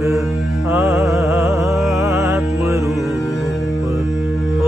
सागर आत्मरूप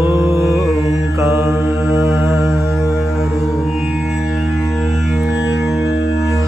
ओंकार।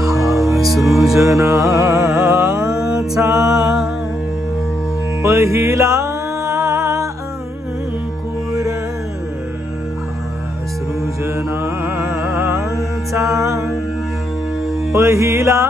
हा सृजनाचा पहिला अंकुर। हा सृजनाचा पहिला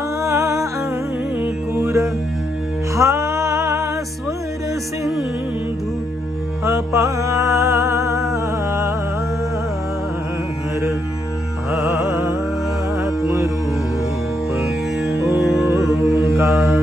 अपार आत्मरूप ओंकार.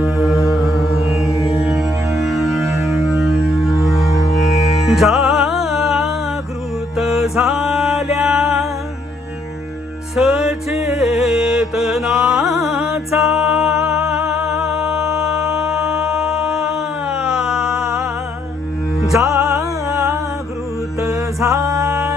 जागृत झाल्या सचेतनाचा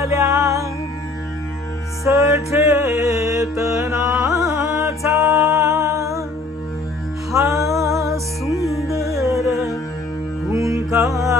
झाल्या. सचेतनाचा हा सुंदर हुंकार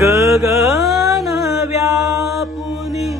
गगन व्यापुनी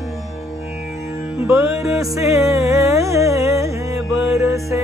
बरसे बरसे.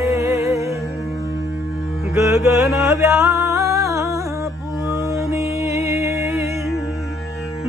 गगन व्यापुनी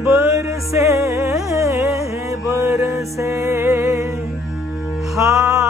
बरसे बरसे. हा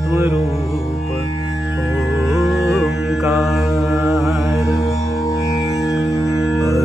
आत्मरूप ओंकार.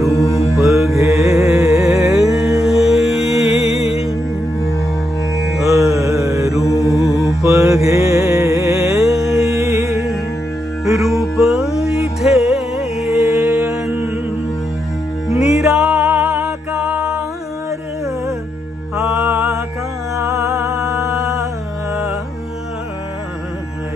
रूप घे. रूप घे. रूप इथे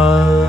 love.